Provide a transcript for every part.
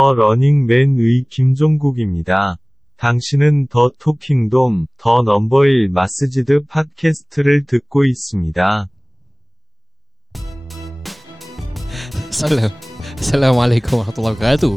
더 러닝맨의 김종국입니다. 당신은 더 토킹돔, 더 넘버일 마스지드 팟캐스트를 듣고 있습니다. Salam. Assalamualaikum warahmatullahi wabarakatuh.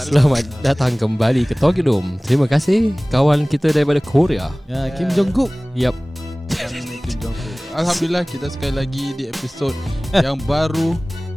Selamat datang kembali ke Talkie Dome. Terima kasih kawan kita daripada Korea. Ya, Kim Jong Kook. Yap. Kim Jong Un. Alhamdulillah kita sekali lagi di episod yang baru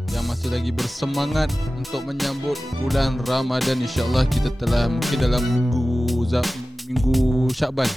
yang masih lagi bersemangat untuk menyambut bulan Ramadan insyaallah kita telah mungkin dalam minggu minggu Syakban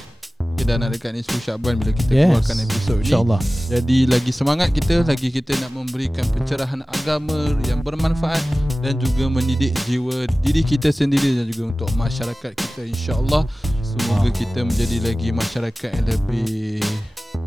kita dah nak dekat nisfu Syakban bila kita Yes. keluarkan episod ni InsyaAllah. jadi lagi semangat kita lagi kita nak memberikan pencerahan agama yang bermanfaat dan juga mendidik jiwa diri kita sendiri dan juga untuk masyarakat kita insyaallah semoga kita menjadi lagi masyarakat yang lebih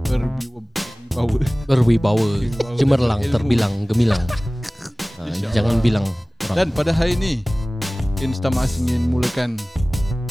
berwibawa Berwibawa, Berwibawa cemerlang, terbilang, gemilang. Ha, InsyaAllah. jangan bilang orang. Dan pada hari ini Mas ingin mulakan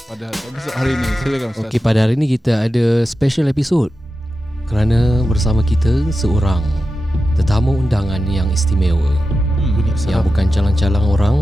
Pada episod hari ini Silakan Ustaz Okey, pada hari ini kita ada special episode. Kerana bersama kita seorang tetamu undangan yang istimewa. hmm. Yang bukan calang-calang orang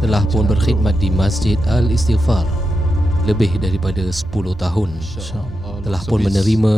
telah pun berkhidmat di Masjid Al-Istighfar lebih daripada 10 tahun. Telah pun menerima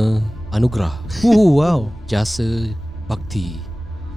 anugerah Uh, wow. jasa bakti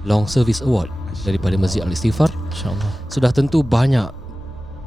Long Service Award daripada Masjid Al-Istighfar InsyaAllah. sudah tentu banyak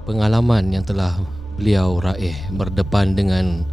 pengalaman yang telah beliau raih berdepan dengan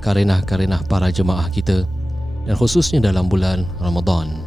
karenah-karenah para jemaah kita dan khususnya dalam bulan Ramadan.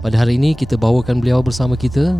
Pada hari ini kita bawakan beliau bersama kita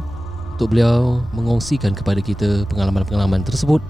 untuk beliau mengongsikan kepada kita pengalaman-pengalaman tersebut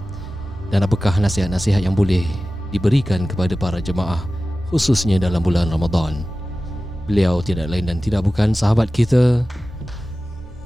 dan apakah nasihat-nasihat yang boleh diberikan kepada para jemaah khususnya dalam bulan Ramadan. Beliau tidak lain dan tidak bukan sahabat kita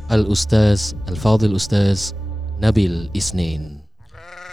Al-Ustaz Al-Fadil Ustaz Nabil Isnin.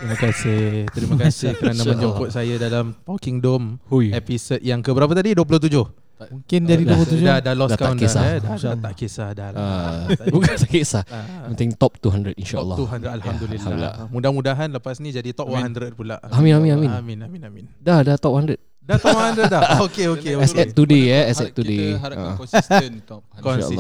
Terima kasih. Terima kasih kerana menjemput saya dalam Talking Dome Hui. episod yang ke berapa tadi? 27. Mungkin dari Dah- 27 Dah dah lost Dah tak count kisah. dah. Eh. Dah, dah tak kisah dah. lah. Uh, bukan tak kisah. Ah. Penting top 200 insyaAllah. Top 200 Alhamdulillah. Ya, Alhamdulillah. Mudah-mudahan lepas ni jadi top Amin. 100 pula. Amin, amin, amin. Amin amin amin. Dah dah top 100. Dah top 100 dah. Okey okey As at today eh, as at today. Kita harapkan Ah. konsisten top Konsisten.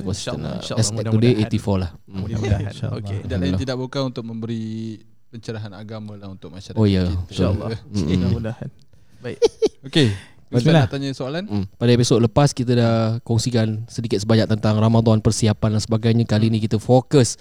InsyaAllah lah. insya As at today mudah-mudahan. 84 lah. Mudah-mudahan. InsyaAllah. Okey. Tidak lain tidak bukan untuk memberi Pencerahan agama lah Untuk masyarakat Oh ya, kita. InsyaAllah. Mudah-mudahan. Baik. Okey Ustaz Bismillah. nak tanya soalan Hmm. Pada episod lepas kita dah kongsikan sedikit sebanyak tentang Ramadan persiapan dan sebagainya. Kali ni kita fokus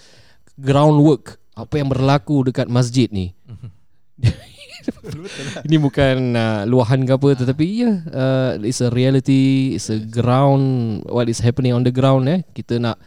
groundwork apa yang berlaku dekat masjid ni. Ini bukan uh, luahan ke apa tetapi ya yeah, uh, it's a reality, it's a ground what is happening on the ground eh. Kita nak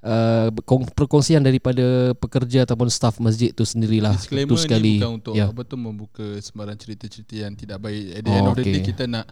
uh, kong- perkongsian daripada pekerja ataupun staff masjid tu sendirilah. Disclaimer Itu sekali. ni bukan untuk ya. apa tu membuka sembarang cerita-cerita yang tidak baik. At the Oh, end of the okay. day kita nak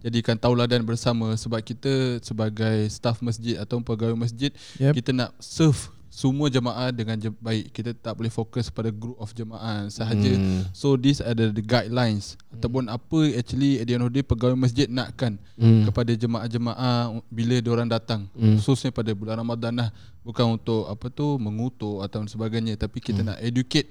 jadikan tauladan bersama sebab kita sebagai staff masjid atau pegawai masjid Yep. kita nak serve semua jemaah dengan je- baik. Kita tak boleh fokus pada group of jemaah sahaja. Hmm. So these are the, the guidelines ataupun apa actually at the end of the day pegawai masjid nakkan Hmm. kepada jemaah-jemaah bila diorang datang Hmm. khususnya pada bulan Ramadan lah bukan untuk apa tu mengutuk atau sebagainya tapi kita nak educate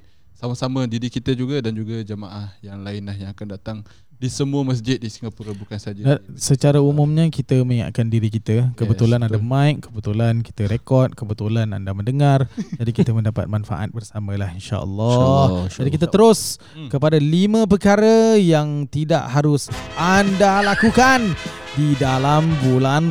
sama-sama diri kita juga dan juga jemaah yang lain lah yang akan datang di semua masjid di Singapura bukan saja Uh, secara umumnya kita mengingatkan diri kita kebetulan Yes, ada betul. mic kebetulan kita rekod kebetulan anda mendengar jadi kita mendapat manfaat bersamalah insyaallah InsyaAllah, jadi kita terus Hmm. kepada lima perkara yang tidak harus anda lakukan di dalam bulan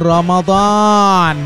Ramadan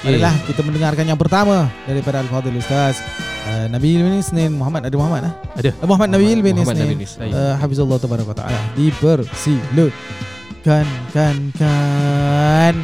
Okay. Marilah kita mendengarkan yang pertama daripada Al-Fadhil Ustaz uh, Nabil bin Isnin Muhammad ada Muhammad ah? Ada. Uh, Muhammad Nabil bin Muhammad Isnin Nabil Isnin. uh, Hafizullah tabaraka wa taala dipersilakan kan kan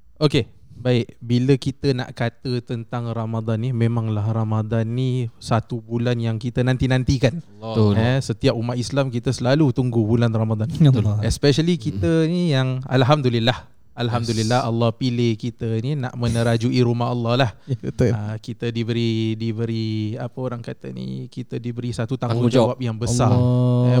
Okey. Baik, bila kita nak kata tentang Ramadan ni memanglah Ramadan ni satu bulan yang kita nanti-nantikan. Betul. Eh, setiap umat Islam kita selalu tunggu bulan Ramadan. Allah. Especially kita ni yang alhamdulillah Alhamdulillah Allah pilih kita ni nak menerajui rumah Allah lah. Ya, betul Uh, kita diberi diberi apa orang kata ni kita diberi satu Tanggungjawab. tanggungjawab yang besar. Allah. Eh,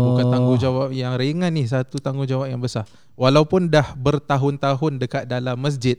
bukan tanggungjawab yang ringan ni satu tanggungjawab yang besar. Walaupun dah bertahun-tahun dekat dalam masjid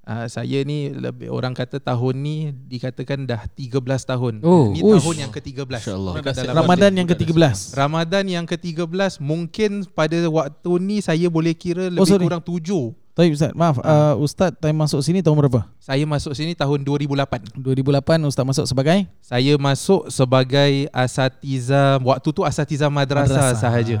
Uh, saya ni lebih orang kata tahun ni dikatakan dah 13 tahun. Oh, ni uish. tahun yang ke-13. Masya-Allah. dekat dalam Ramadan yang ke-13 Ramadan yang ke-13 mungkin pada waktu ni saya boleh kira lebih sorry. kurang 7. Baik Ustaz, maaf uh, Ustaz time masuk sini tahun berapa? Saya masuk sini tahun 2008. 2008 Ustaz masuk sebagai Saya masuk sebagai asatiza waktu tu asatiza madrasah, sahaja.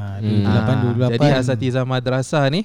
Ah, Hmm. 2008 2008. Jadi asatiza madrasah ni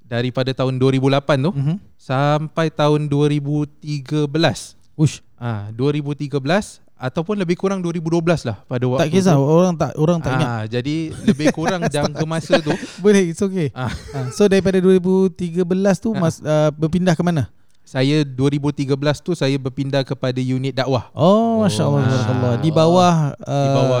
daripada tahun 2008 tu Mhm. sampai tahun 2013. Ush, Ah, 2013 ataupun lebih kurang 2012 lah pada waktu tak kisah tu. orang tak orang tak ingat. Ah, jadi lebih kurang jangka masa tu Boleh, it's okay. Ah. Ah, so daripada 2013 tu Ah. mas uh, berpindah ke mana? saya 2013 tu saya berpindah kepada unit dakwah. Oh, masya-Allah, Ah. barakallah. Di bawah uh, Di bawah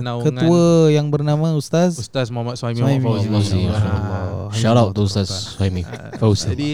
naungan ketua yang bernama Ustaz Ustaz Muhammad Suhaimi Fauzi. Allah Allah. Shout out to Ustaz Suhaimi Fauzi Jadi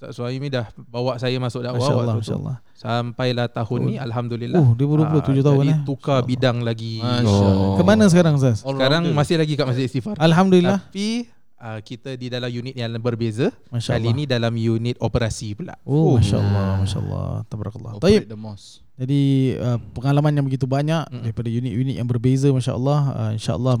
Ustaz Suhaimi dah bawa saya masuk dakwah Masya-Allah, waktu tu. masya-Allah. Sampailah tahun ni alhamdulillah. Oh, 2020 7 tahun jadi eh. tukar bidang lagi. Oh. Ke mana sekarang Ustaz? Sekarang masih lagi kat Masjid Istighfar. Alhamdulillah. Tapi uh, kita di dalam unit yang berbeza. Masya-Allah. Kali ni dalam unit operasi pula. Oh, masya-Allah, masya-Allah. Tabarakallah. The mosque. Jadi uh, pengalaman yang begitu banyak Mm. daripada unit-unit yang berbeza masya-Allah uh, insya-Allah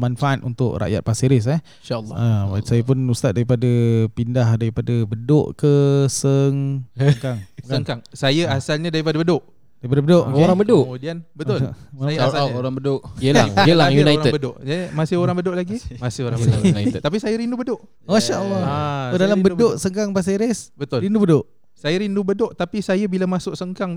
manfaat untuk rakyat Pasir Ris eh. InsyaAllah. Uh, saya pun ustaz daripada pindah daripada Bedok ke Seng Sengkang. Sengkang. Saya asalnya daripada Bedok. Daripada Bedok. Oh, Orang Bedok Kemudian betul. Mana- Saya asalnya. orang beduk. Yelang Lahir United Orang Bedok. Ya, masih orang Bedok lagi? Masih orang Bedok. United Tapi saya rindu Bedok. Masya-Allah. Ah, Oh, dalam rindu Bedok Sengkang Pasir Ris. Betul. Rindu Bedok. Saya rindu Bedok tapi saya bila masuk Sengkang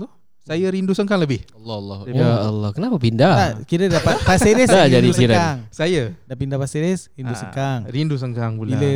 tu, saya rindu Sengkang lebih. Allah Allah. Ya Allah Kenapa pindah Tak, kira dapat Pasir Ris Dah rindu jadi. Sengkang. Saya Dah pindah Pasir Ris rindu ah, Sengkang. Rindu Sengkang pula. Bila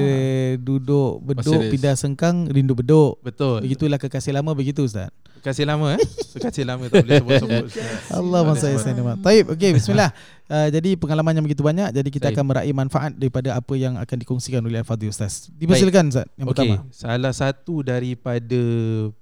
duduk Ris. pindah Sengkang rindu Bedok. Betul. Begitulah kekasih lama begitu Ustaz. Kasih lama eh. Kasih lama tak boleh sebut-sebut. Allah masa saya nama. Taib, okey bismillah. Uh, jadi pengalaman yang begitu banyak jadi kita Baik. akan meraih manfaat daripada apa yang akan dikongsikan oleh Al-Fadhil Ustaz. Dipersilakan Ustaz yang Okey, pertama. salah satu daripada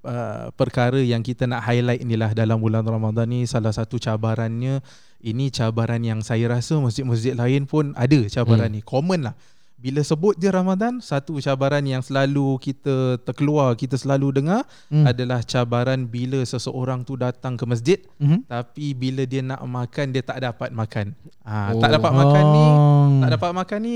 uh, perkara yang kita nak highlight inilah dalam bulan Ramadan ni salah satu cabarannya ini cabaran yang saya rasa masjid-masjid lain pun ada cabaran Hmm. ni. Common lah. Bila sebut je Ramadan, satu cabaran yang selalu kita terkeluar, kita selalu dengar Hmm. adalah cabaran bila seseorang tu datang ke masjid Mhm. tapi bila dia nak makan dia tak dapat makan. Oh. Ha, tak dapat makan ni, Oh. tak dapat makan ni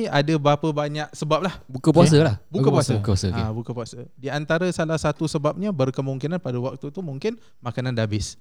ada berapa banyak sebab lah. Buka puasa lah Buka puasa. Buka puasa okay. Ha, buka puasa. Di antara salah satu sebabnya berkemungkinan pada waktu tu mungkin makanan dah habis.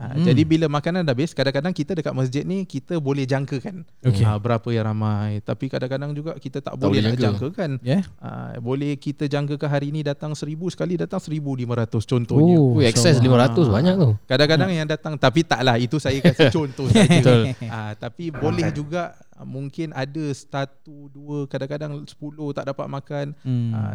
Ha, Hmm. Jadi bila makanan dah habis, kadang-kadang kita dekat masjid ni kita boleh jangkakan Okey. ha, berapa yang ramai. Tapi kadang-kadang juga kita tak, Tak boleh nak jangka. jangkakan. Ya. Ha, boleh kita jangkakan hari ni datang seribu sekali datang seribu lima ratus contohnya. Oh, excess masya-Allah. 500 banyak tu Kadang-kadang yang datang tapi taklah itu saya kasih contoh saja. Ah, tapi boleh juga ah, mungkin ada satu dua kadang-kadang sepuluh tak dapat makan. Hmm. Ah,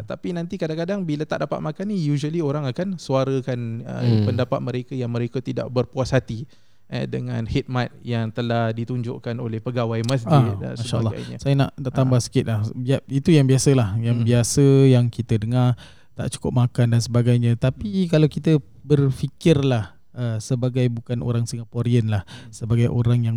tapi nanti kadang-kadang bila tak dapat makan ni usually orang akan suarakan ah, Hmm. pendapat mereka yang mereka tidak berpuas hati eh, dengan khidmat yang telah ditunjukkan oleh pegawai masjid Ah, dan sebagainya. Saya nak tambah sikit lah. Ya, itu yang biasalah, yang Hmm. biasa yang kita dengar tak cukup makan dan sebagainya. Tapi kalau kita berfikirlah uh, sebagai bukan orang Singaporean lah, sebagai orang yang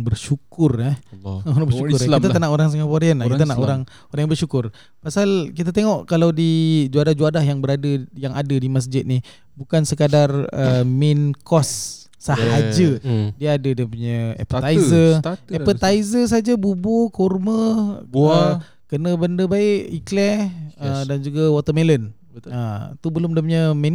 bersyukur eh. Allah Orang bersyukur. eh. Islam Kita lah. tak nak orang Singaporean lah. Orang Kita nak Islam. orang orang yang bersyukur. Pasal kita tengok kalau di juara-juara yang berada yang ada di masjid ni bukan sekadar uh, main course sahaja. hmm. Dia ada dia punya appetizer. Starter. Appetizer saja bubur, kurma, Buah. uh, kena benda baik, eclair yes. uh, dan juga watermelon. Betul. Ah, tu belum dia punya main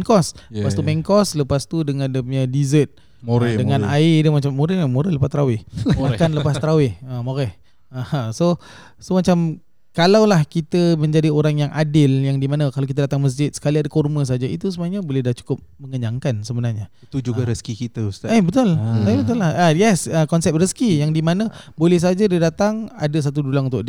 course. Yeah. Lepas tu main course, lepas tu dengan dia punya dessert. More, Ah, dengan more. air dia macam murah murah lepas tarawih. Makan lepas tarawih. Ha, murah. Aha, so so macam kalaulah kita menjadi orang yang adil yang di mana kalau kita datang masjid sekali ada kurma saja itu sebenarnya boleh dah cukup mengenyangkan sebenarnya. Itu juga rezeki kita ustaz. Eh betul. Ah. Eh, betul lah. Ah, yes, ah, konsep rezeki yang di mana boleh saja dia datang ada satu dulang untuk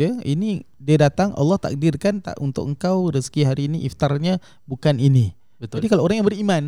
dia. Ini dia datang Allah takdirkan tak untuk engkau rezeki hari ini iftarnya bukan ini. Betul. Jadi kalau orang yang beriman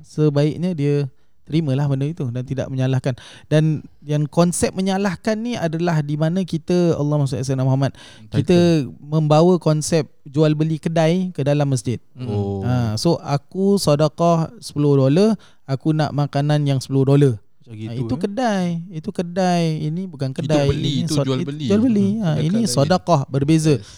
sebaiknya dia terimalah benda itu dan tidak menyalahkan. Dan yang konsep menyalahkan ni adalah di mana kita Allah Sayyidina Muhammad kita membawa konsep jual beli kedai ke dalam masjid. Mm. Oh. Ha, so aku sedekah 10 dolar, aku nak makanan yang 10 dolar. Macam Ha, gitu, itu eh. kedai, itu kedai. Ini bukan Itu kedai. beli, ini itu sod- jual beli. Jual beli. Hmm, Ha, ini sedekah berbeza.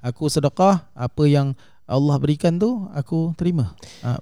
Aku sedekah apa yang Allah berikan tu aku terima. Ha,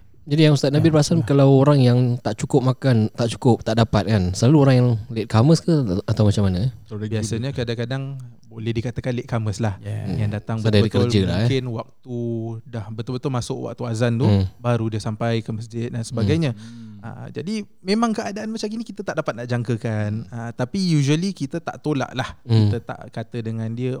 Jadi yang Ustaz Nabil perasan kalau orang yang tak cukup makan, tak cukup, tak dapat kan. Selalu orang yang late comers ke atau macam mana? eh? Biasanya kadang-kadang boleh dikatakan latecomers lah Yeah. yang datang So, betul-betul kerja lah, eh. mungkin waktu dah betul-betul masuk waktu azan tu Hmm. baru dia sampai ke masjid dan sebagainya. Uh, jadi memang keadaan macam gini kita tak dapat nak jangkakan. Uh, tapi usually kita tak tolak lah. Hmm. Kita tak kata dengan dia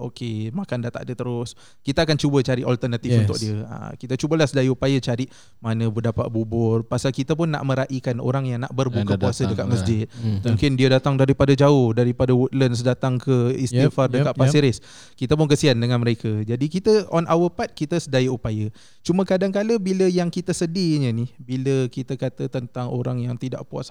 okay makan dah tak ada terus. Kita akan cuba cari alternatif Yes. untuk dia. Uh, kita cubalah sedaya upaya cari mana berdapat bubur. Pasal kita pun nak meraihkan orang yang nak berbuka dah puasa dekat lah. masjid. Hmm. Mungkin dia datang daripada jauh Daripada Woodlands Datang ke istighfar Yep, dekat yep, Pasir Ris Kita pun kesian dengan mereka Jadi kita on our part Kita sedaya upaya Cuma kadang-kala Bila yang kita sedihnya ni Bila kita kata tentang Orang yang tidak puas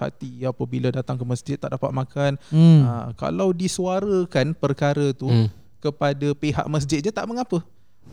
hati Apabila datang ke masjid Tak dapat makan Hmm. uh, Kalau disuarakan Perkara tu Hmm. Kepada pihak masjid je Tak mengapa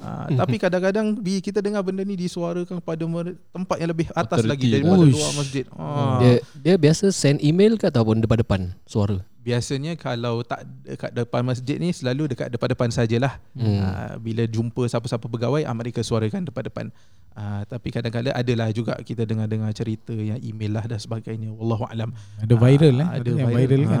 Uh, tapi kadang-kadang bi kita dengar benda ni disuarakan kepada mer- tempat yang lebih atas Authority. lagi daripada Uish. luar masjid. Ah. Dia dia biasa send email ke ataupun depan-depan suara? Biasanya kalau tak dekat depan masjid ni selalu dekat depan-depan sajalah. Hmm. Uh, bila jumpa siapa-siapa pegawai ah, mereka suarakan depan-depan. Uh, tapi kadang-kadang adalah juga kita dengar-dengar cerita yang email lah dan sebagainya. Wallahu alam. Ada viral eh. Ah, Ada yang viral kan.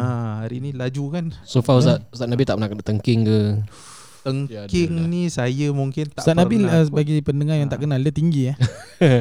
Ah, hari ni laju kan. So far Ustaz, Ustaz Nabi tak pernah kena tengking ke? Tengking Ya, lah. ni saya mungkin tak Ustaz Nabil uh, bagi pendengar yang tak kenal dia tinggi eh.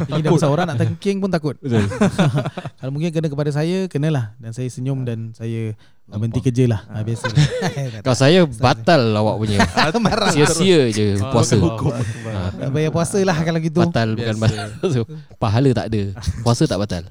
tinggi dan besar orang nak tengking pun takut. Betul. Kalau mungkin kena kepada saya kenalah dan saya senyum dan saya uh, berhenti kerja lah. Ah, biasa. Kalau saya batal awak punya. marah. Sia-sia je Ah, puasa. hukum. Ha, Tak bayar puasa lah kalau gitu. batal bukan batal. So, pahala tak ada. Puasa tak batal.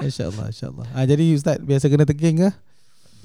InsyaAllah, insyaAllah. Ah, jadi Ustaz biasa kena tengking ke?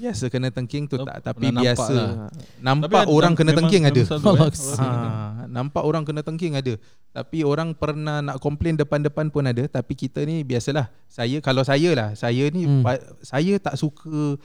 Biasa kena tengking tu tak tapi nampak biasa lah. nampak Tapi orang kena tengking ada. eh. Ha, nampak orang kena tengking ada. Tapi orang pernah nak komplain depan-depan pun ada. Tapi kita ni biasalah. Saya kalau saya lah, saya ni hmm. saya tak suka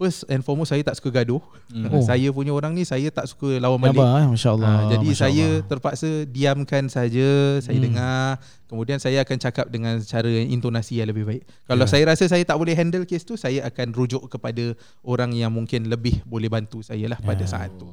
first and foremost saya tak suka gaduh. Hmm. Oh. Saya punya orang ni saya tak suka lawan balik. Abah, eh? Masya Allah. Ha, jadi Masya saya Allah. terpaksa diamkan saja, saya Hmm. dengar, kemudian saya akan cakap dengan cara intonasi yang lebih baik. Kalau Ya. saya rasa saya tak boleh handle kes tu, saya akan rujuk kepada orang yang mungkin lebih boleh bantu saya lah pada Ya. saat tu.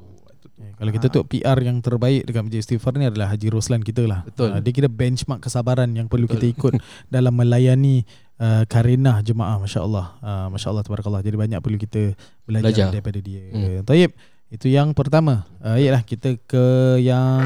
Eh, Kalau kita tu PR yang terbaik dekat Masjid Istighfar ni adalah Haji Roslan kita lah. Betul. Ah, dia kira benchmark kesabaran yang perlu Betul. kita ikut dalam melayani uh, karenah jemaah masya-Allah. Uh, masya-Allah tabarakallah. Jadi banyak perlu kita belajar, Belajar. daripada dia. Hmm. Taib. Itu yang pertama. Uh, yalah kita ke yang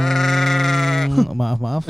maaf maaf.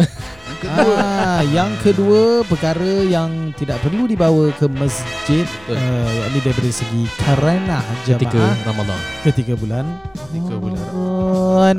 ah, yang kedua perkara yang tidak perlu dibawa ke masjid Betul. uh, yakni daripada segi karenah Ketika jemaah Ramadan. ketika bulan Ketika bulan Ramadan.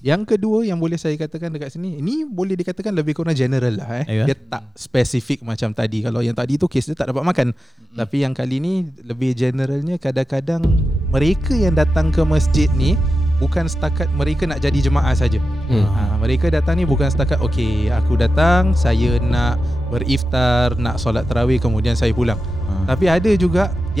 Yang kedua yang boleh saya katakan dekat sini, ini boleh dikatakan lebih kurang general lah eh. Ya. Dia tak spesifik macam tadi. Kalau yang tadi tu kes dia tak dapat makan. Hmm. Tapi yang kali ni lebih generalnya kadang-kadang mereka yang datang ke masjid ni bukan setakat mereka nak jadi jemaah saja. Hmm. Ha, mereka datang ni bukan setakat okey aku datang saya nak beriftar, nak solat tarawih kemudian saya pulang. Ha. Tapi ada juga di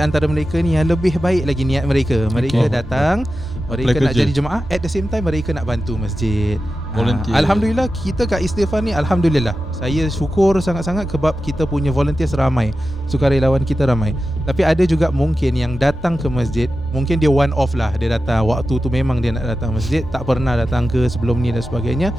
antara mereka ni yang lebih baik lagi niat mereka. Mereka Okay. datang, mereka Apply nak kerja. jadi jemaah at the same time mereka nak bantu masjid. Volunteer. Ah, Alhamdulillah kita kat istighfar ni alhamdulillah. Saya syukur sangat-sangat sebab kita punya volunteers ramai. Sukarelawan kita ramai. Tapi ada juga mungkin yang datang ke masjid, mungkin dia one off lah. Dia datang waktu tu memang dia nak datang masjid, tak pernah datang ke sebelum ni dan sebagainya.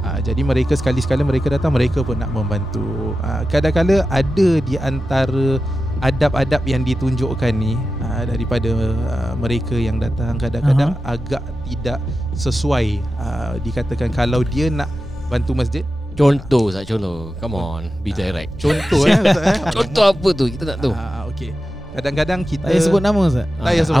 Ha, jadi mereka sekali-sekala mereka datang mereka pun nak membantu. Ha, kadang-kala ada di antara adab-adab yang ditunjukkan ni ha, daripada uh, mereka yang datang kadang-kadang uh-huh. agak tidak sesuai uh, dikatakan kalau dia nak bantu masjid Contoh Ustaz contoh. Come on, be direct. contoh eh Ustaz, eh Contoh apa tu? Kita tak tahu. Ah, okey kadang-kadang kita Tak payah sebut nama Ustaz. tak payah sebut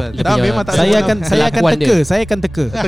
Ah, dia tak, memang tak Saya sebut akan saya akan teka, saya akan teka. Ah,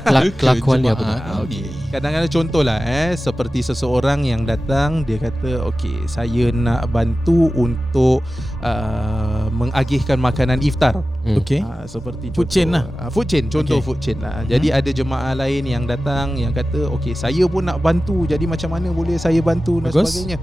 kelak- Kelakuan dia apa Ah. Kadang-kadang contohlah eh seperti seseorang yang datang dia kata okey saya nak bantu untuk uh, mengagihkan makanan iftar. Hmm. Okey. Ah, seperti Food contoh, chain lah. Ah, food chain contoh Okey. food chain lah. Mhm. Jadi ada jemaah lain yang datang yang kata okey saya pun nak bantu jadi macam mana boleh saya bantu dan Bagus. sebagainya.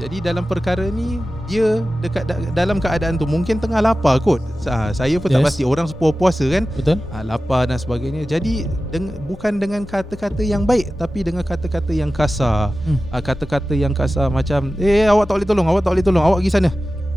Jadi dalam perkara ni dia dekat da- dalam keadaan tu mungkin tengah lapar kot. Ah, saya pun tak Yes. pasti orang sepuluh puasa kan Betul? ah, lapar dan sebagainya. Jadi deng- bukan dengan kata-kata yang baik tapi dengan kata-kata yang kasar. Hmm. Ah, kata-kata yang kasar macam eh awak tak boleh tolong, awak tak boleh tolong, awak pergi sana.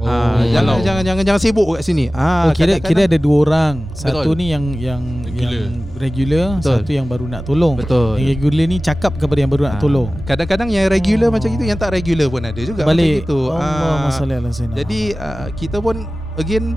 Oh, ah, jangan jangan jangan jangan sibuk kat sini. Ah, Oh, kira kira ada dua orang. Satu Betul. ni yang yang Regular. yang regular, Betul. satu yang baru nak tolong. betul. Yang regular ni cakap kepada yang baru nak Ah, tolong. Kadang-kadang yang regular Oh. macam itu yang tak regular pun ada juga Balik. macam itu. Allah Ah, masalah lah sana. jadi uh, kita pun again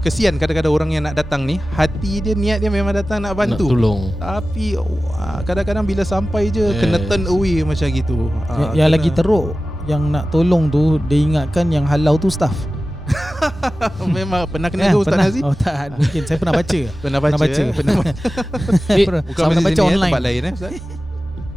kesian kadang-kadang orang yang nak datang ni hati dia niat dia memang datang nak Nak bantu tolong. tapi wah, kadang-kadang bila sampai je Yes. kena turn away macam gitu Yang, Ah, yang kena- lagi teruk yang nak tolong tu dia ingatkan yang halau tu staff. memang pernah kena Eh, ke Ustaz pernah? Nazif Oh tak, mungkin saya pernah baca. pernah baca, pernah baca. eh? pernah baca Eh, Pernah- bukan Sama macam baca eh, online. tempat lain eh Ustaz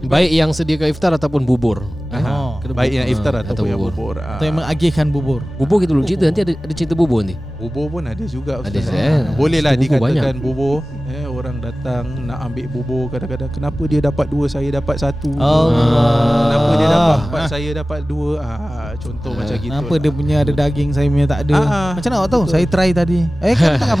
Baik yang sediakan iftar ataupun bubur. Oh. Kena baik bubur. yang iftar Ah, ataupun yang bubur Ah. Atau yang mengagihkan bubur. Bubur kita belum cerita nanti ada ada cerita bubur nanti. Bubur pun ada juga Ada, Ustaz. eh. Boleh lah Bubur dikatakan bubur eh, datang nak ambil bubur Kadang-kadang kenapa dia dapat dua Saya dapat satu Allah. Kenapa dia dapat empat Saya dapat dua ah, Contoh Ah. macam gitu Kenapa lah. dia punya ada daging Saya punya tak ada Ah, ah. Macam mana awak tahu Betul. Saya try tadi Eh kan tengah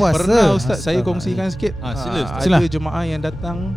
puasa Pernah Ustaz Saya kongsikan sikit Ah, sila. Ada Sila. jemaah yang datang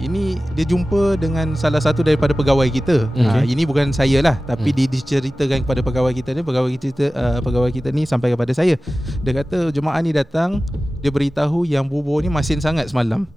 Ini dia jumpa dengan salah satu daripada pegawai kita Hmm. Ah, Ini bukan saya lah Tapi Hmm. diceritakan kepada pegawai kita ni Pegawai kita ah, pegawai kita ni sampai kepada saya Dia kata jemaah ni datang Dia beritahu yang bubur ni masin sangat semalam.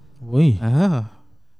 Ah.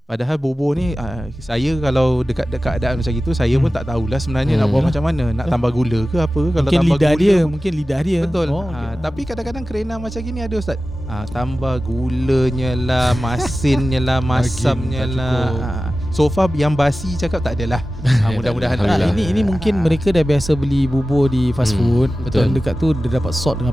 Padahal bubur ni uh, Saya kalau dekat dekat keadaan macam itu Saya pun tak tahulah sebenarnya nak Hmm. buat macam mana Nak tambah gula ke apa Kalau Mungkin tambah lidah gula dia Mungkin lidah dia Betul oh, okay. Tapi kadang-kadang kerena macam gini ada Ustaz ah, Tambah gulanya lah Masinnya lah Masamnya lah ah, So far yang basi cakap tak adalah ah, Mudah-mudahan Tak, Alhamdulillah. ini ini mungkin mereka dah biasa beli bubur di fast Hmm, food. betul. Dan dekat tu dia dapat salt dengan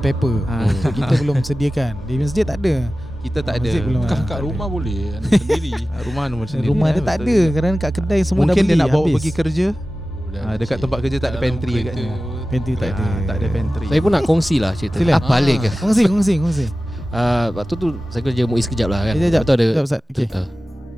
pepper. Ah. So kita belum sediakan. Di masjid tak ada. Kita tak ada Masjid belum Kat, Ah, kat tak rumah boleh anda sendiri. Ah, Rumah nombor sendiri Rumah eh, dia tak betul. ada. Kerana kat kedai semua dah Mungkin beli dia nak bawa habis. pergi kerja Dah Ah, dekat tempat kerja tak ada pantry kereta. agaknya. Pantry tak ada. Ah, Tak ada pantry Saya pun nak kongsi lah cerita. Sila. Apa balik ke? Kongsi, kongsi, kongsi. Uh, waktu tu saya kerja MUIS kejap lah kan. Sekejap, sekejap. Ada Sekejap Ustaz. Okey. Ah.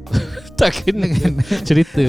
tak kena kan cerita.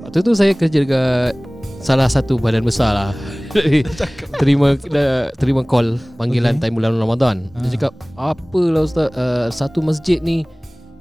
Waktu tu saya kerja dekat salah satu badan besar lah. Terima dah, terima call panggilan Okey. time bulan Ramadan. Dia Ah. cakap, "Apalah ustaz, uh, satu masjid ni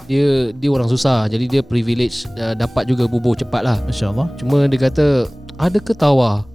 dia dia orang susah. Jadi dia privilege uh, dapat juga bubur cepat lah. Masya-Allah. Cuma dia kata, ada ke tawar?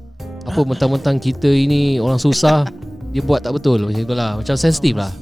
Apa mentang-mentang kita ini orang susah dia buat tak betul macam itulah. Macam sensitif lah.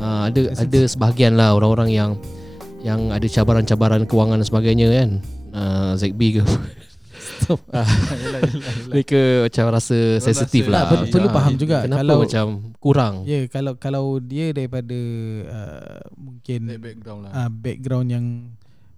Ha, ada ada sebahagian lah orang-orang yang yang ada cabaran-cabaran kewangan dan sebagainya kan. Uh, ZB ke Ah, Mereka macam rasa sensitif lah. Tak, perlu, Ah, faham juga Kenapa kalau macam kurang? Ya kalau kalau dia daripada uh, mungkin Dari background lah. uh, background yang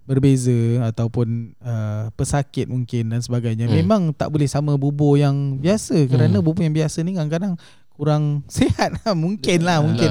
berbeza ataupun uh, pesakit mungkin dan sebagainya Hmm. memang tak boleh sama bubur yang biasa. Kerana Hmm. bubur yang biasa ni kadang-kadang kurang sihat lah mungkin lah mungkin.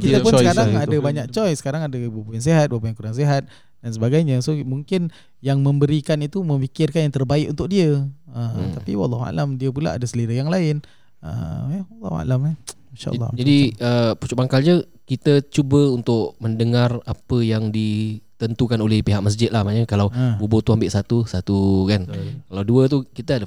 kita pun sekarang lah. ada itu. banyak choice. Sekarang ada bubur yang sihat bubur yang kurang sihat dan sebagainya. So mungkin yang memberikan itu memikirkan yang terbaik untuk dia. Uh, Hmm. tapi wallahu alam dia pula ada selera yang lain. Uh, ya wallahu alam eh. Insyaallah Jadi uh, pucuk pangkalnya kita cuba untuk mendengar apa yang ditentukan oleh pihak masjid lah. Maksudnya kalau ha. bubur tu ambil satu Satu kan? Kalau dua tu kita ada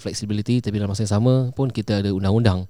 flexibility Tapi dalam masa yang sama pun kita ada undang-undang.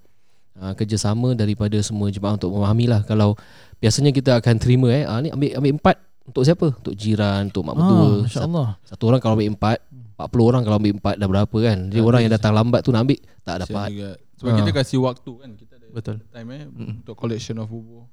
Uh, Kerjasama daripada semua jemaah untuk memahami lah Kalau biasanya kita akan terima eh ah, ni ambil ambil empat Untuk siapa? Untuk jiran, untuk mak mertua Ah, satu, insyaallah satu orang kalau ambil empat 40 orang kalau ambil empat dah berapa kan Jadi Habis. orang yang datang lambat tu nak ambil Tak dapat juga. Sebab Ah. kita kasih waktu kan. Kita ada Betul. time eh Mm. untuk collection of bubur.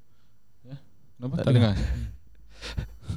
Ya. Kenapa? Tak Tak, dengar.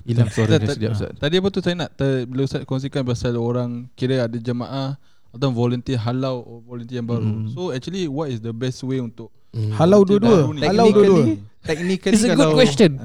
Hilang suara dia Tak- sekejap Ustaz Tadi apa tu saya nak ter, bila Ustaz kongsikan pasal orang kira ada jemaah atau volunteer halau or volunteer yang baru. Hmm. So actually what is the best way untuk Hmm. halau dua-dua halau dua-dua Technically It's a good kalau question.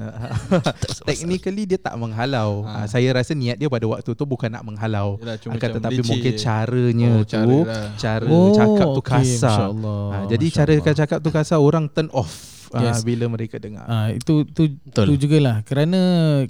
Technically dia tak menghalau Ha. ha. Saya rasa niat dia pada waktu tu Bukan nak menghalau Yalah, cuma Akan tetapi mungkin caranya oh, tu cara. Cara oh cakap tu okey, kasar ha, Jadi cara masyaallah. cakap tu kasar Orang turn off Yes. ha, Bila mereka dengar Ah itu tu Betul. tu jugalah kerana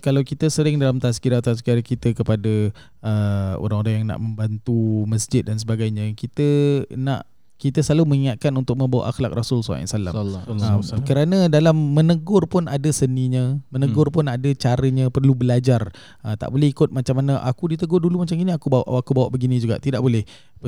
kalau kita sering dalam tazkirah-tazkirah kita kepada uh, orang-orang yang nak membantu masjid dan sebagainya kita nak kita selalu mengingatkan untuk membawa akhlak Rasul SAW. Sallallahu Uh, kerana dalam menegur pun ada seninya, menegur hmm. pun ada caranya, perlu belajar. Uh, tak boleh ikut macam mana aku ditegur dulu macam ini, aku bawa aku bawa begini juga. Tidak boleh.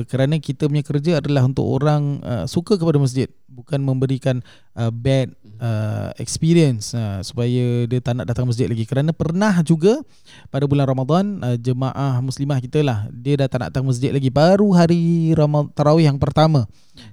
Kerana kita punya kerja adalah untuk orang uh, suka kepada masjid, bukan memberikan uh, bad uh, experience uh, supaya dia tak nak datang masjid lagi. Kerana pernah juga pada bulan Ramadan uh, jemaah muslimah kita lah, dia dah tak nak datang masjid lagi baru hari Ramadhan tarawih yang pertama.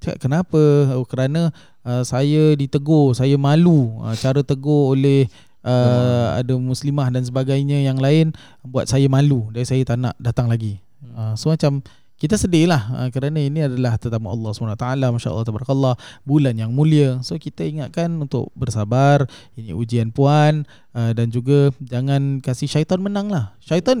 Cakap kenapa? Oh, kerana uh, saya ditegur, saya malu uh, cara tegur oleh uh, ada muslimah dan sebagainya yang lain buat saya malu dan saya tak nak datang lagi. Uh, so macam kita sedih lah uh, kerana ini adalah tetamu Allah SWT Masya Allah Tabarakallah bulan yang mulia. So kita ingatkan untuk bersabar ini ujian puan uh, dan juga jangan kasih syaitan menang lah. Syaitan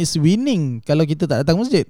is winning kalau kita tak datang masjid.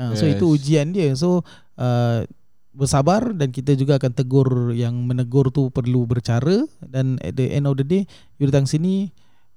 Uh, so Yes. itu ujian dia. So uh, bersabar dan kita juga akan tegur yang menegur tu perlu bercara dan at the end of the day you datang sini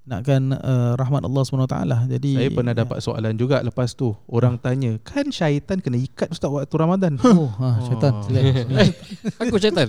nakkan uh, rahmat Allah SWT jadi Saya pernah dapat soalan juga lepas tu. Orang tanya, kan syaitan kena ikat Ustaz waktu Ramadan? oh, ha, syaitan Oh. sila Eh, aku syaitan.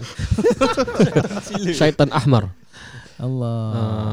syaitan Ahmar. Allah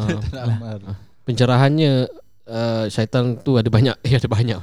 Uh, Amar. pencerahannya uh, syaitan tu ada banyak eh, ada banyak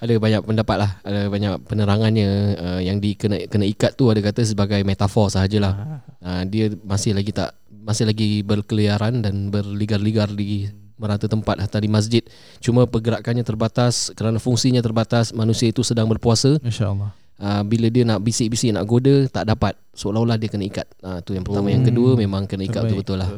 ada banyak pendapat lah ada banyak penerangannya uh, yang dikena kena ikat tu ada kata sebagai metafor sahajalah uh, dia masih lagi tak masih lagi berkeliaran dan berligar-ligar di merata tempat hatta di masjid. Cuma pergerakannya terbatas kerana fungsinya terbatas manusia itu sedang berpuasa. Masya Allah uh, bila dia nak bisik-bisik nak goda tak dapat. Seolah-olah dia kena ikat. Uh, tu yang pertama. Yang kedua memang kena ikat Terbaik. betul-betul lah.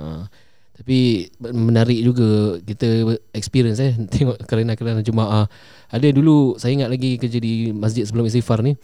Uh, tapi menarik juga kita experience eh. Tengok kerana-kerana jemaah ada dulu saya ingat lagi kerja di masjid sebelum istighfar ni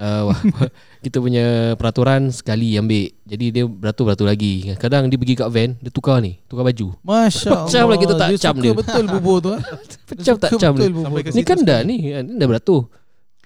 uh, kita punya peraturan sekali ambil jadi dia beratur-beratur lagi kadang dia pergi kat van dia tukar ni tukar baju Masya Allah Pecah kita tak dia cam suka dia. betul bubur tu eh. pecah tak cam dia bubur ni kan dah ni ni dah beratur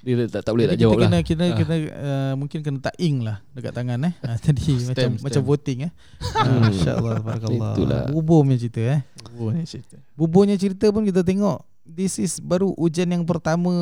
dia tak, tak boleh tak Jadi jawab kita lah kena, kita Ah. kena uh, mungkin kena tak ing lah dekat tangan eh. Ha, tadi macam stamp. macam voting eh. Ha, Hmm. Masya-Allah barakallah. Itulah. Bubur punya cerita eh. Oh, ni cerita. Buburnya cerita pun kita tengok this is baru ujian yang pertama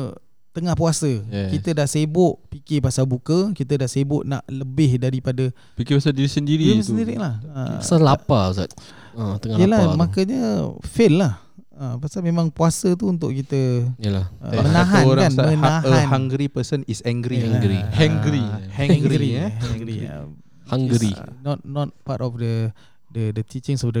tengah puasa. Yes. Kita dah sibuk fikir pasal buka, kita dah sibuk nak lebih daripada Fikir pasal diri sendiri diri tu. sendiri lah. Ha, pasal lapar Ustaz uh, tengah Yelah lapar tu. makanya fail lah. Ha, pasal memang puasa tu untuk kita Yalah uh, Eh, menahan orang kan, ha- menahan. A hungry person is angry. Angry. Ah, Hangry. Hangry. eh. hangry. Uh, hungry uh, not not part of the the the teachings of the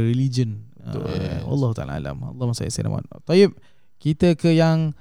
religion. Uh, Yes. Allah taala alam. Allah masya Allah. Tayyib. Kita ke yang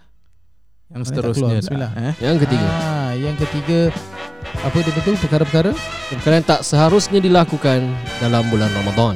Yang seterusnya. keluar? lah, Bismillah. Eh? yang ketiga Ah, yang ketiga apa dia betul perkara-perkara? perkara yang tak seharusnya dilakukan dalam bulan Ramadan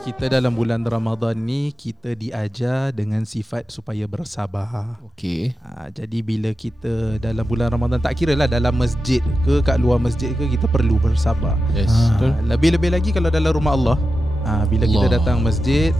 Kita dalam bulan Ramadan ni kita diajar dengan sifat supaya bersabar. okey Ha, jadi bila kita dalam bulan Ramadan tak kira lah dalam masjid ke kat luar masjid ke kita perlu bersabar. yes Ah. betul Ha, lebih-lebih lagi kalau dalam rumah Allah. Ha, bila kita Allah. datang masjid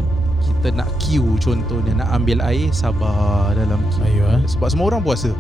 kita nak queue contohnya nak ambil air sabar dalam queue. Ayuh, eh. Sebab semua orang puasa.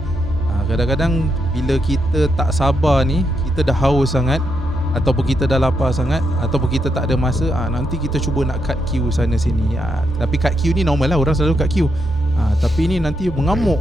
Ha, kadang-kadang bila kita tak sabar ni kita dah haus sangat ataupun kita dah lapar sangat ataupun kita tak ada masa ha, nanti kita cuba nak cut queue sana sini ha, tapi cut queue ni normal lah orang selalu cut queue ha, tapi ni nanti mengamuk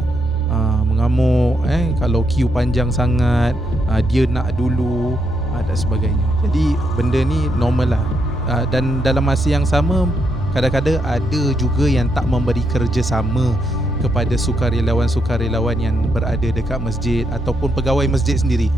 ha, mengamuk eh kalau queue panjang sangat ha, dia nak dulu ha, dan sebagainya jadi benda ni normal lah ha, dan dalam masa yang sama kadang-kadang ada juga yang tak memberi kerjasama kepada sukarelawan-sukarelawan yang berada dekat masjid ataupun pegawai masjid sendiri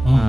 Hmm. Ha,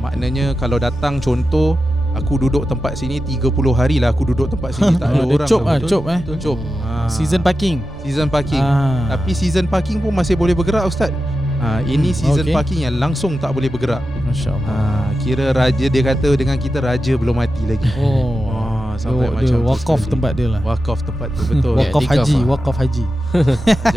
maknanya kalau datang contoh aku duduk tempat sini 30 hari lah aku duduk tempat sini tak ada orang. cop lah, ah, betul? cop eh. Cop. Ha, Season parking. season parking. Ah. Tapi season parking pun masih boleh bergerak ustaz. Ha, ini Hmm, season okey. parking yang langsung tak boleh bergerak. Masya-Allah. Ha, kira raja dia kata dengan kita raja belum mati lagi. Oh. Ha, Dia, sampai dia macam tu walk off tempat dia lah. Walk off tempat tu betul. Walk off haji, ah. walk off haji.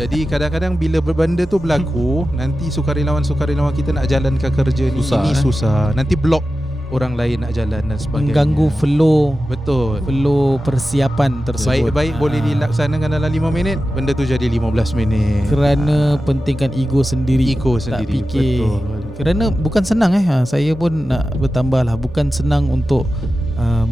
Jadi kadang-kadang bila benda tu berlaku, nanti sukarelawan-sukarelawan kita nak jalankan kerja ni Susah, ini eh? susah. Nanti block orang lain nak jalan dan sebagainya. Mengganggu flow Betul. flow persiapan tersebut. Baik-baik boleh Ah. dilaksanakan dalam 5 minit, benda tu jadi 15 minit. Kerana pentingkan ego sendiri. ego tak sendiri. fikir. Betul. Kerana bukan senang eh. Ha, saya pun nak bertambah lah. Bukan senang untuk um,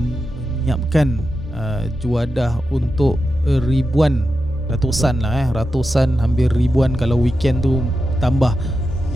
menyiapkan uh, juadah untuk uh, ribuan, ratusan lah eh. Ratusan hampir ribuan kalau weekend tu tambah.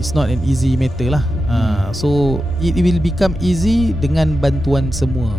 It's not an easy matter lah. Uh, so it will become easy dengan bantuan semua.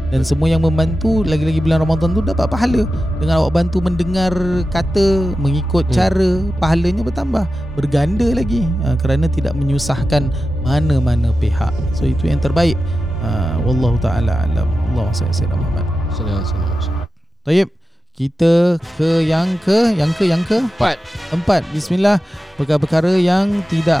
Dan semua yang membantu lagi-lagi bulan Ramadan tu dapat pahala. Dengan awak bantu mendengar kata, mengikut Hmm. cara, pahalanya bertambah, berganda lagi uh, kerana tidak menyusahkan mana-mana pihak. So itu yang terbaik. Uh, wallahu taala alam. Allah sayyidina Muhammad. Sallallahu alaihi wasallam. Tayyib. Kita ke yang ke yang ke yang ke Empat. Empat Bismillah Perkara-perkara yang tidak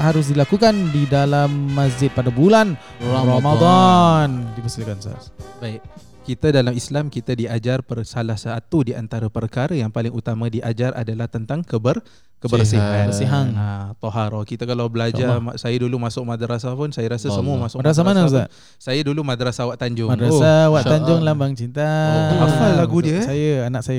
harus dilakukan Di dalam masjid pada bulan Ramadan, Dipersilakan Ustaz Baik. Kita dalam Islam kita diajar per salah satu di antara perkara yang paling utama diajar adalah tentang keber kebersihan. Kebersihan. Ha, toharo. Kita kalau belajar ma- saya dulu masuk madrasah pun saya rasa Allah. semua masuk Madrasah mana pun. Ustaz? Saya dulu madrasah Wak Tanjung. Madrasah Wat Masya Tanjung Allah. Lambang Cinta. Oh, hafal lagu dia, eh? Saya anak saya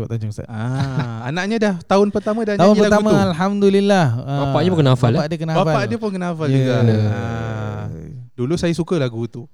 Wat Tanjung Ustaz. Ah, anaknya dah tahun pertama dah Tahun nyanyi pertama lagu tu. alhamdulillah. Ah, Bapaknya pun kena hafal, Bapak dia kena hafal. Bapak dia pun kena hafal Ya. juga. Ah, dulu saya suka lagu tu.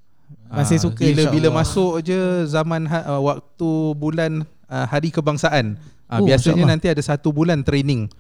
Masih Ah, suka, bila bila masuk je zaman ha, uh, waktu bulan uh, hari kebangsaan. Uh, Oh, biasanya nanti ada satu bulan training.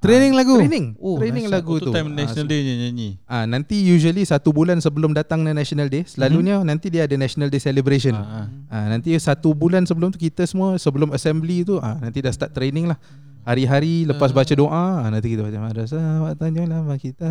Training lagu? Training. Oh, training dahsyat. lagu tu. Time Ah, National Day nya nyanyi. Ah nanti usually satu bulan sebelum datangnya National Day, selalunya nanti dia ada National Day celebration. Ah, ah. Ah nanti satu bulan sebelum tu kita semua sebelum assembly tu ah nanti dah start training lah. Hari-hari lepas baca doa ah, nanti kita baca madrasah Wak Tanjung lama kita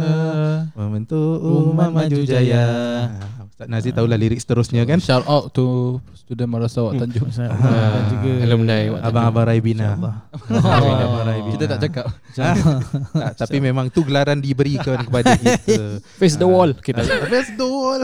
membentuk umat maju jaya. Ah, Ustaz Nazir tahulah lirik seterusnya kan. Shout out to student Madrasah Wak Tanjung. Ah, juga Alumni. Abang-abang Raibina. Kita tak cakap. Tapi memang tu gelaran diberikan kepada kita. Face the wall kita. Best doll.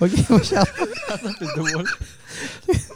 Okey, Masya Allah. Adalah seorang Inside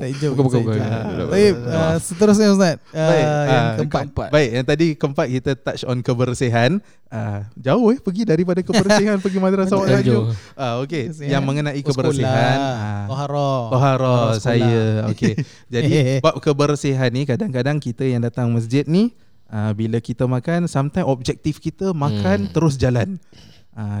joke, Bukan bukan inside bukan. joke. Baik, uh, seterusnya Ustaz. Uh, Baik, yang ah, keempat. keempat. Baik, yang tadi keempat kita touch on kebersihan. Ah, jauh eh pergi daripada kebersihan pergi madrasah Wak Tanjung. Ah okey, Kebersihan. yang mengenai kebersihan. Ah, Tohara. Tohara Tohara saya. Okey. Jadi bab kebersihan ni kadang-kadang kita yang datang masjid ni ah, bila kita makan sometimes objektif kita makan Hmm. terus jalan. Ah,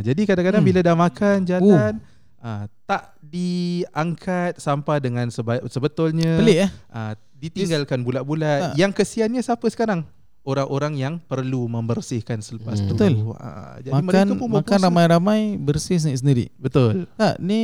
jadi kadang-kadang Hmm. bila dah makan jalan ah, tak diangkat sampah dengan seba- sebetulnya Pelik eh? Ah, ditinggalkan bulat-bulat. Ah. Yang kesiannya siapa sekarang? Orang-orang yang perlu membersihkan selepas Hmm. tu. Betul. Ah, jadi Makan mereka pun makan ramai-ramai bersih sendiri-sendiri. Betul. Tak, ni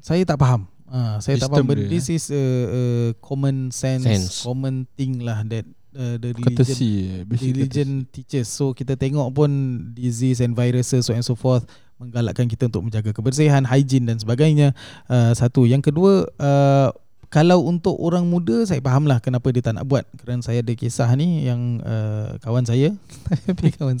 saya tak faham. Ah, saya tak Sistem faham. But dia, this is a, a common sense, Sense. common thing lah that uh, the religion Courtesy. basic religion teaches. So kita tengok pun disease and viruses so and so forth menggalakkan kita untuk menjaga kebersihan, hygiene dan sebagainya. Uh, satu, yang kedua uh, kalau untuk orang muda saya fahamlah kenapa dia tak nak buat. Kerana saya ada kisah ni yang uh, kawan saya tapi kawan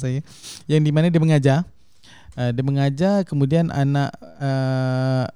saya yang di mana dia mengajar. Uh, dia mengajar kemudian anak uh,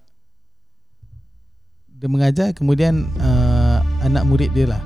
dia mengajar kemudian uh, anak murid dia lah.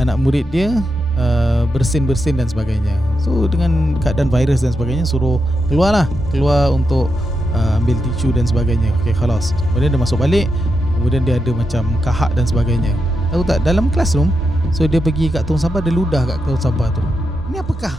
Anak murid dia uh, bersin-bersin dan sebagainya. So dengan keadaan virus dan sebagainya suruh keluar lah keluar untuk uh, ambil tisu dan sebagainya. Okay khalas. Kemudian dia masuk balik. Kemudian dia ada macam kahak dan sebagainya. Tahu tak? Dalam classroom so dia pergi kat tong sampah dia ludah kat tong sampah tu. Ini apakah?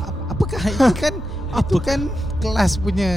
Ap- apakah itu kan? Itu kan kelas punya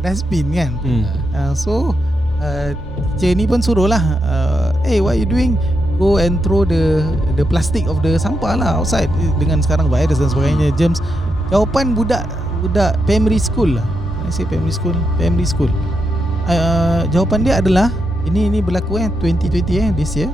dustbin kan? Hmm. Uh, so uh, teacher ni pun suruh lah uh, Hey what you doing Go and throw the the plastic of the sampah lah outside Dengan sekarang virus dan sebagainya. Germs Jawapan budak Budak primary school lah. I say primary school Primary school. Uh, Jawapan dia adalah Ini ini berlaku eh 2020 eh This year.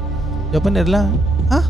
Jawapan dia adalah Hah?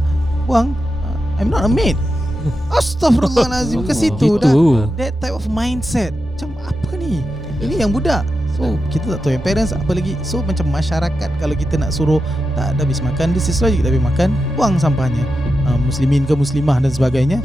Buang uh, I'm not a maid. Astaghfirullahalazim Ke situ dah. That type of mindset. Macam apa ni? Ini yang budak so kita tak tahu yang parents apa lagi so macam masyarakat kalau kita nak suruh tak ada habis makan this is logik tapi makan buang sampahnya. Uh, muslimin ke muslimah dan sebagainya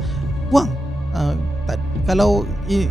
buang. Uh, tak, kalau i,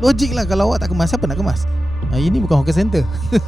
logik lah kalau awak tak kemas siapa nak kemas? Uh, ini bukan hawker center.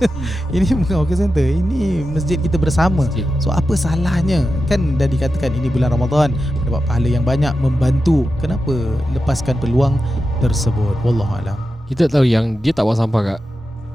Ini bukan hawker center ini masjid kita bersama. Masjid. So apa salahnya? Kan dah dikatakan ini bulan Ramadan Mendapat pahala yang banyak Membantu. Kenapa lepaskan peluang tersebut? Wallahualam Kita tahu yang dia tak buang sampah kat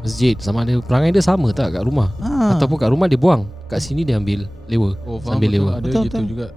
masjid sama ada perangai dia sama tak kat rumah ha. ataupun kat rumah dia buang kat sini dia ambil lewa Oh, faham Sambil betul. lewat. Ada Betul, gitu betul. juga.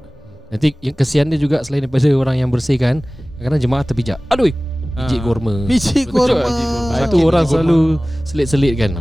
nanti yang kesian dia juga selain daripada orang yang bersihkan kadang-kadang jemaah terpijak aduh Biji Betul. kurma Biji kurma. Ah, Sakit itu orang selalu selit-selit kan.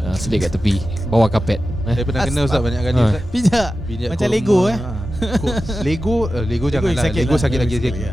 Ah, selit kat tepi bawah kapet eh. Saya pernah kena Ustaz banyak kali Ha. Ustaz. Pijak Macam. Lego, eh? Ha. Lego eh, Lego janganlah Lego lah. sakit lagi sikit. ya.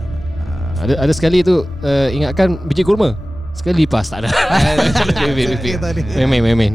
Ada ada sekali tu uh, ingatkan biji kurma sekali lipas tak ada Repeat, repeat. Tadi. main main main main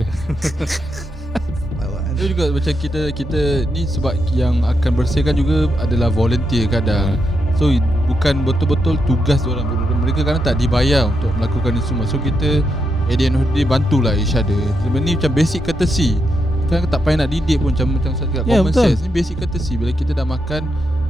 Itu juga macam kita kita ni sebab yang akan bersihkan juga adalah volunteer kadang. So i- bukan betul-betul tugas orang mereka kadang tak dibayar untuk melakukan ini semua. So kita at the end of the day bantulah each other. Sebenarnya ni macam basic courtesy. Kita tak payah nak didik pun macam macam saya cakap Ya, common betul. sense. Ni basic courtesy bila kita dah makan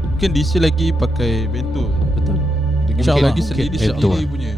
mungkin diisi lagi pakai bento. Betul Mungkin InsyaAllah. lagi sendiri sendiri punya.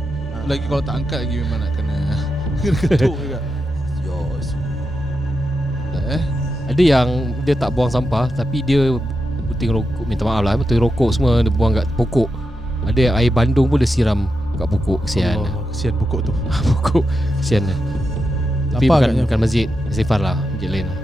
Lagi kalau tak angkat lagi memang nak kena kena ketuk juga. Eh, Ada yang dia tak buang sampah tapi dia puting rokok minta maaf lah puting rokok semua dia buang kat pokok. Ada yang air bandung pun dia siram kat pokok kesian. Allah, kesian pokok tu. pokok kesian. Tapi Apa bukan, agaknya? bukan masjid Istighfar lah Masjid lain lah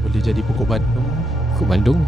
Boleh jadi pokok Bandung. Pokok Bandung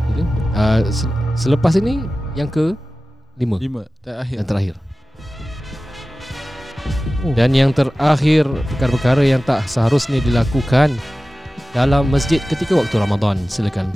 uh, se- Selepas ini Yang ke Lima lima terakhir. Yang terakhir Oh. Dan yang terakhir Perkara-perkara yang tak seharusnya dilakukan Dalam masjid ketika waktu Ramadan Silakan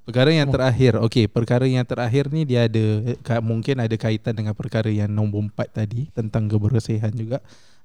Perkara yang Oh. terakhir. Okey, perkara yang terakhir ni dia ada ka- mungkin ada kaitan dengan perkara yang nombor empat tadi tentang kebersihan juga.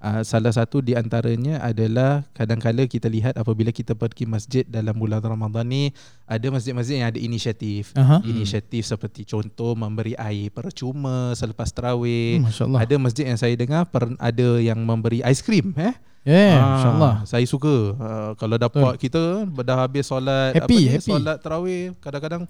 Uh, salah satu di antaranya adalah kadang-kala kita lihat apabila kita pergi masjid dalam bulan Ramadan ni ada masjid-masjid yang ada inisiatif. Aha. Hmm. Inisiatif seperti contoh memberi air percuma selepas tarawih. Hmm, Allah. Ada masjid yang saya dengar per, ada yang memberi aiskrim eh. Yeah, Ah, Masya Allah. Saya suka uh, kalau dapat kita dah habis solat Happy, apa ni, happy. solat tarawih kadang-kadang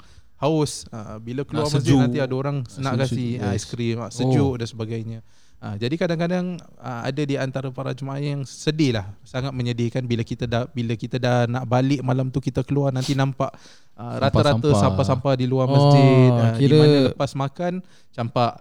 haus. Uh, bila keluar Nak masjid sejuk. nanti ada orang nak sejuk, kasih yes. yes. aiskrim, sejuk dan sebagainya. Uh, jadi kadang-kadang uh, ada di antara para jemaah yang sedih lah sangat menyedihkan bila kita dah bila kita dah nak balik malam tu kita keluar nanti nampak uh, rata-rata Sampah-sampah. di luar Oh, masjid uh, di kira- mana lepas makan campak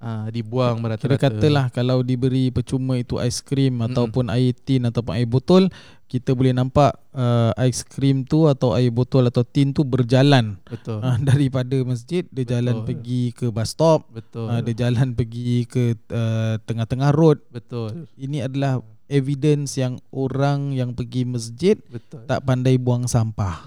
uh, dibuang Kira merata-rata. katalah kalau diberi percuma itu aiskrim ataupun air tin ataupun air botol, kita boleh nampak uh, aiskrim tu atau air botol atau tin tu berjalan betul. uh, daripada masjid dia Betul. jalan pergi ke bus stop, betul. uh, dia jalan pergi ke uh, tengah-tengah road. betul. Ini adalah evidence yang orang yang pergi masjid Betul. tak pandai buang sampah.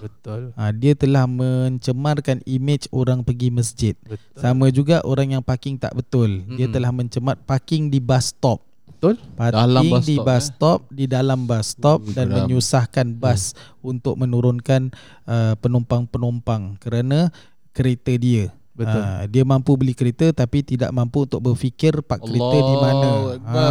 Betul. Ha, dia telah mencemarkan image orang pergi masjid. Betul. Sama juga orang yang parking tak betul. Dia Mm-mm. telah mencemar parking di bus stop. Betul. Parking Dalam bus di stop, bus eh? stop di dalam bus stop Uh, dan geram. menyusahkan bus untuk menurunkan uh, penumpang-penumpang kerana kereta dia. Betul. Ha, dia mampu beli kereta tapi tidak mampu untuk berfikir park kereta di mana. Allahu Akbar.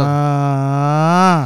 Ah.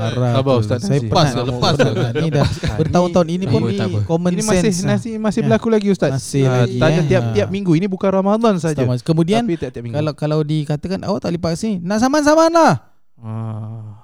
Marah Sabar, tu. Ustaz Saya Lepas nak lepas buat dah. Ni dah bertahun-tahun ini pun apa. common ini masih sense. lah. masih masih Ya. berlaku lagi ustaz. Masih Ah, lagi, Tanya tiap-tiap Ah. minggu ini bukan Ramadan saja. Kemudian Tapi tiap-tiap minggu. kalau kalau dikatakan awak tak boleh sini, nak saman-saman lah. ah.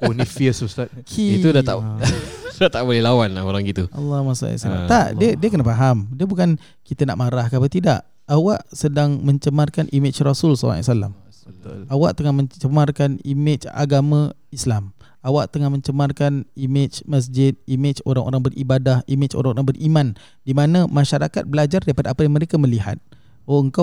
Oh ni fierce ustaz. Itu dah tak Ah. Dah tak boleh lawan lah orang gitu Allah masa Ah, Tak, dia dia kena faham. Dia bukan kita nak marah ke apa tidak. Awak sedang mencemarkan image Rasul SAW. Betul. Awak tengah mencemarkan image agama Islam. Awak tengah mencemarkan image masjid, image orang-orang beribadah, image orang-orang beriman di mana masyarakat belajar daripada apa yang mereka melihat. Oh, engkau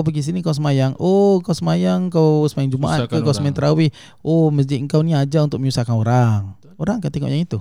pergi sini kau semayang. Oh, kau semayang, kau semayang Jumaat ke kau orang. semayang tarawih. Oh, masjid engkau ni ajar untuk menyusahkan orang. Orang akan tengok yang itu.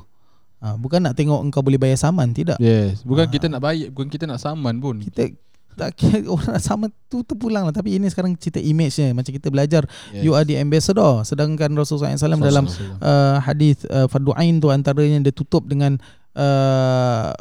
Ha, bukan nak tengok engkau boleh bayar saman, tidak. Yes, bukan Ah. kita nak bayar, bukan kita nak saman pun. Kita tak kira orang nak sama tu terpulang lah. Tapi ini sekarang cerita image-nya macam kita belajar Yes. you are the ambassador. Sedangkan Rasulullah SAW dalam uh, hadis uh, fardu ain tu antaranya dia tutup dengan uh,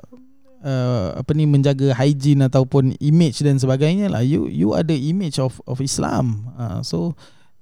uh, apa ni menjaga hygiene ataupun image dan sebagainya lah. You you ada image of of Islam. Uh, so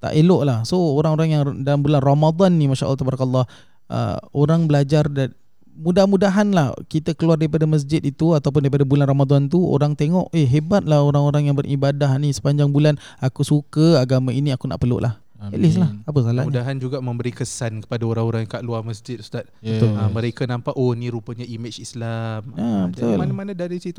tak elok lah. So orang-orang yang dalam bulan Ramadan ni masya-Allah tabarakallah uh, orang belajar dan mudah-mudahan lah kita keluar daripada masjid itu ataupun daripada bulan Ramadan tu orang tengok eh hebat lah orang-orang yang beribadah ni sepanjang bulan aku suka agama ini aku nak peluk lah at least lah apa salahnya Mudahan juga memberi kesan kepada orang-orang kat luar masjid ustaz. Yes. Ah, mereka nampak oh ni rupanya image Islam. Jadi betul. mana-mana dari situ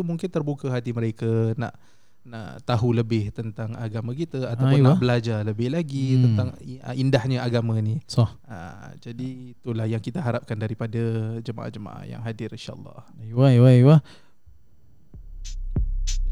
mungkin terbuka hati mereka nak nak tahu lebih tentang agama kita ataupun Ayuh. nak belajar lebih lagi Hmm. tentang ah, indahnya agama ni. so Ah, jadi itulah yang kita harapkan daripada jemaah-jemaah yang hadir insya-Allah. Aywa, aywa, aywa.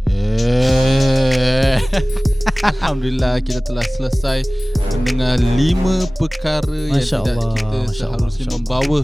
Eh. Alhamdulillah kita telah selesai mendengar lima perkara yang Masya tidak Allah, kita Masya seharusnya Allah. membawa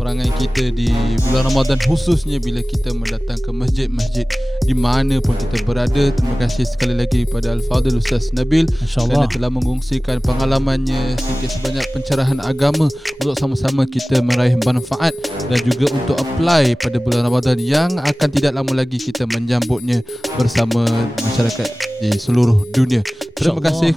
perangai kita di bulan Ramadan khususnya bila kita mendatang ke masjid-masjid di mana pun kita berada. Terima kasih sekali lagi kepada Al-Fadhil Ustaz Nabil kerana telah mengungsikan pengalamannya sedikit sebanyak pencerahan agama untuk sama-sama kita meraih manfaat dan juga untuk apply pada bulan Ramadan yang akan tidak lama lagi kita menyambutnya bersama masyarakat di seluruh dunia. Terima kasih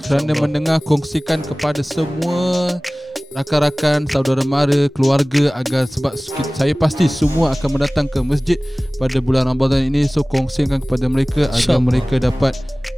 kerana mendengar kongsikan kepada semua rakan-rakan, saudara mara, keluarga agar sebab saya pasti semua akan mendatang ke masjid pada bulan Ramadan ini. So kongsikan kepada mereka agar mereka dapat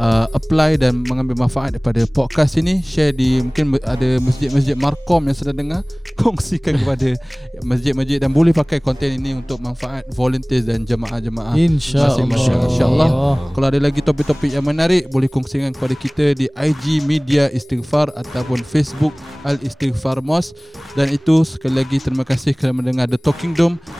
uh, apply dan mengambil manfaat daripada podcast ini share di mungkin ada masjid-masjid Markom yang sedang dengar kongsikan kepada masjid-masjid dan boleh pakai konten ini untuk manfaat volunteers dan jemaah-jemaah InsyaAllah masing-masing. InsyaAllah. Kalau ada lagi topik-topik yang menarik boleh kongsikan kepada kita di IG Media Istighfar ataupun Facebook Al Istighfar Mos dan itu sekali lagi terima kasih kerana mendengar The Talking Dome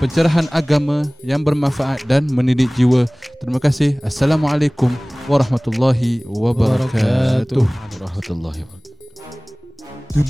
pencerahan agama yang bermanfaat dan mendidik jiwa. Terima kasih. Assalamualaikum warahmatullahi الله وبركاته. ورحمة الله وبركاته.